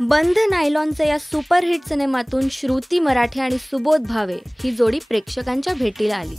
बंद नायलॉनचं या सुपरहिट सिनेमातून श्रुती मराठे आणि सुबोध भावे ही जोडी प्रेक्षकांच्या भेटीला आली.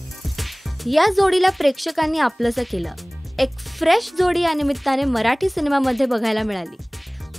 या जोडीला प्रेक्षकांनी आपलंसं केलं. एक फ्रेश जोडी या निमित्ताने मराठी सिनेमामध्ये बघायला मिळाली.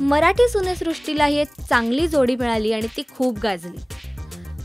मराठी सुनेसृष्टीला ही एक चांगली जोडी मिळाली आणि ती खूप गाजली.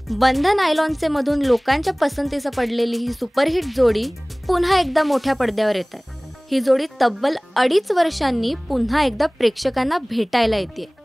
बंधन नायलॉनचे मधून लोकांच्या पसंतीस पडलेली ही सुपरहिट जोडी पुन्हा एकदा मोठ्या पडद्यावर येत आहे. ही जोडी तब्बल अडीच वर्षांनी पुन्हा एकदा प्रेक्षकांना भेटायला येते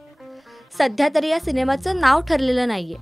सध्या तरी या सिनेमाचं नाव ठरलेलं नाहीये.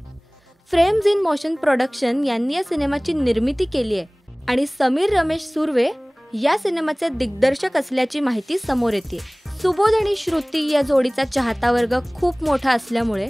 फ्रेम्स इन मोशन प्रोडक्शन यांनी या सिनेमाची निर्मिती केली आहे. आणि समीर रमेश सुर्वे या सिनेमाचे दिग्दर्शक असल्याची माहिती समोर येते. सुबोध आणि श्रुती या जोडीचा चाहता वर्ग खूप मोठा असल्यामुळे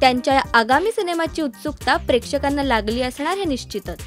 त्यांच्या आगामी सिनेमाची उत्सुकता प्रेक्षकांना लागली असणार हे निश्चितच.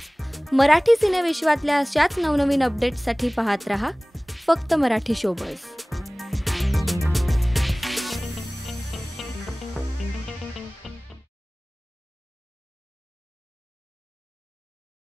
मराठी सिनेविश्वातल्या अशाच नवनवीन अपडेट्ससाठी पाहत रहा. फक्त मराठी शोबर्स